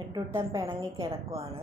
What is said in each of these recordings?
പെട്ടുട്ടൻ പിണങ്ങി കിടക്കുവാണ്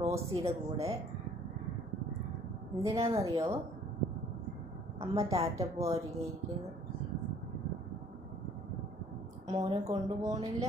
റോസിയുടെ കൂടെ. എന്തിനാണെന്നറിയോ അമ്മ ടാറ്റ പോരിങ്ങിയിരിക്കുന്നു. മോനെ കൊണ്ടുപോകണില്ല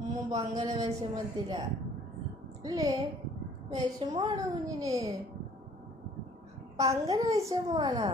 ഉമ്മ ഭയങ്കര വിഷമത്തില്ല അല്ലേ? വിഷമമാണോ കുഞ്ഞിന്? ഭയങ്കര വിഷമമാണോ?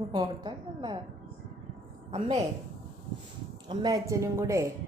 ഓട്ടം അമ്മേ അമ്മ അച്ഛനും കൂടെ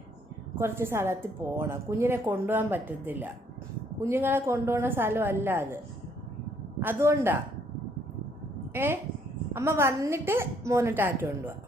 കുറച്ച് സ്ഥലത്ത് പോകണം കുഞ്ഞിനെ കൊണ്ടുപോകാൻ പറ്റത്തില്ല. കുഞ്ഞുങ്ങളെ കൊണ്ടുപോകുന്ന സ്ഥലമല്ല അത്. അതുകൊണ്ടാ. ഏ? അമ്മ വന്നിട്ട് മോനെ ടാറ്റ കൊണ്ടുപോവാ.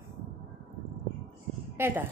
കേട്ടാ?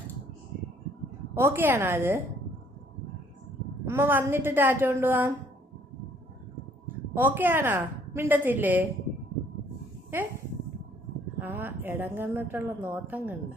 ഓക്കെ ആണോ അത്? അമ്മ വന്നിട്ട് ടാറ്റ കൊണ്ടുപോവാം. ഓക്കെ ആണോ? മിണ്ടത്തില്ലേ? ഏ? ആ ഇടം കണ്ടിട്ടുള്ള നോട്ടം കണ്ട.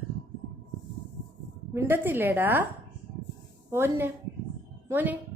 മിണ്ടത്തില്ലേടാ? ഓന്നെ മോനെ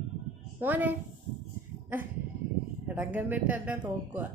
മോനെ. ഇടം കണ്ടിട്ട് എന്നെ നോക്കുക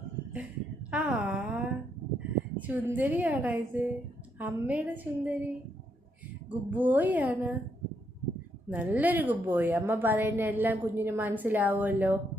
ആ ചുന്ദരിയാണോ ഇത്. അമ്മയുടെ ചുന്ദരി. ഗുബോയാണ് നല്ലൊരു ഗുഡ് അമ്മ പറയുന്ന എല്ലാം കുഞ്ഞിന് മനസ്സിലാവുമല്ലോ.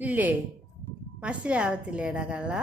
ഇല്ലേ? മനസ്സിലാവത്തില്ലേടാ കള്ള?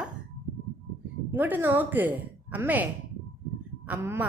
ഇങ്ങോട്ട് നോക്ക്. അമ്മേ. അമ്മ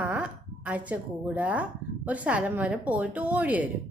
അച്ഛ കൂടെ ഒരു സ്ഥലം വരെ പോയിട്ട് ഓടി വരും.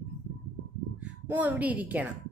മോൻ ഇവിടെ ഇരിക്കണം.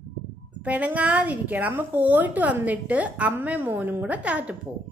പിണങ്ങാതിരിക്കണം. അമ്മ പോയിട്ട് വന്നിട്ട് അമ്മയും മോനും കൂടെ ടാറ്റ പോവും.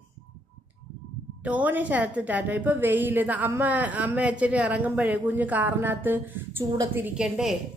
തോനെ സ്ഥലത്ത് ടാറ്റ. ഇപ്പം വെയിൽ അമ്മ അമ്മ അച്ഛനും ഇറങ്ങുമ്പോഴേ കുഞ്ഞ് കാറിനകത്ത് ചൂടത്തിരിക്കണ്ടേ?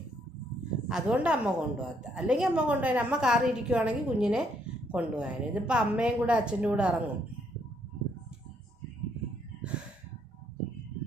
അതുകൊണ്ട് അമ്മ കൊണ്ടുപോകാത്ത. അല്ലെങ്കിൽ അമ്മ കൊണ്ടുപോകാൻ അമ്മ കാറിൽ ഇരിക്കുവാണെങ്കിൽ കുഞ്ഞിനെ കൊണ്ടുപോകാൻ. ഇതിപ്പോൾ അമ്മയും കൂടെ അച്ഛന്റെ കൂടെ ഇറങ്ങും.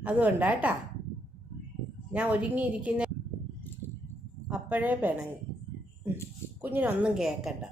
അതുകൊണ്ടാട്ടാ. ഞാൻ ഒരുങ്ങിയിരിക്കുന്ന അപ്പോഴേ പിണങ്ങി. കുഞ്ഞിനൊന്നും കേൾക്കണ്ട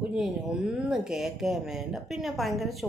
കുഞ്ഞിന് ഒന്നും കേൾക്കാൻ വേണ്ട. പിന്നെ ഭയങ്കര ചോ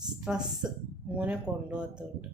സ്ട്രെസ് മോനെ കൊണ്ടുപോകത്തുണ്ട്.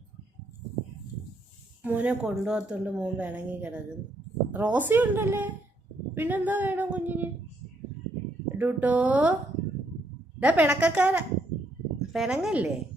മോനെ കൊണ്ടുപോകത്തുണ്ട്. മോൻ പിണങ്ങി കിടക്കുന്നു. റോസി ഉണ്ടല്ലേ? പിന്നെന്താ വേണം കുഞ്ഞിന്? ഡൂട്ടോ ഇതാ പിണക്കക്കാര. പിണങ്ങല്ലേ?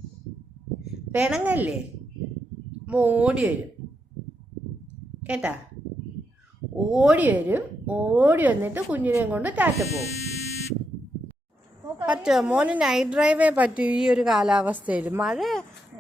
പിണങ്ങല്ലേ? ഓടി വരും. കേട്ടാ? ഓടി വരും ഓടി വന്നിട്ട് കുഞ്ഞിനെയും കൊണ്ട് ടാറ്റ പോകും പറ്റുമോ മോന് നൈറ്റ് ഡ്രൈവേ പറ്റൂ ഈ ഒരു കാലാവസ്ഥയിൽ മഴ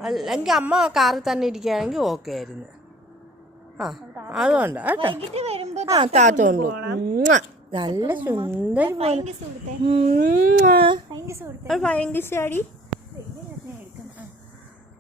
അല്ലെങ്കിൽ അമ്മ കാറിൽ തന്നെ ഇരിക്കുകയാണെങ്കിൽ ഓക്കെ ആയിരുന്നു. ആ അതുകൊണ്ട് കേട്ടോ. ആ താത്ത കൊണ്ടു നല്ല സുന്ദരി ഭയങ്കര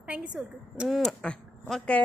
ഭയങ്കര യു സുഹൃത്ത് ഓക്കെ.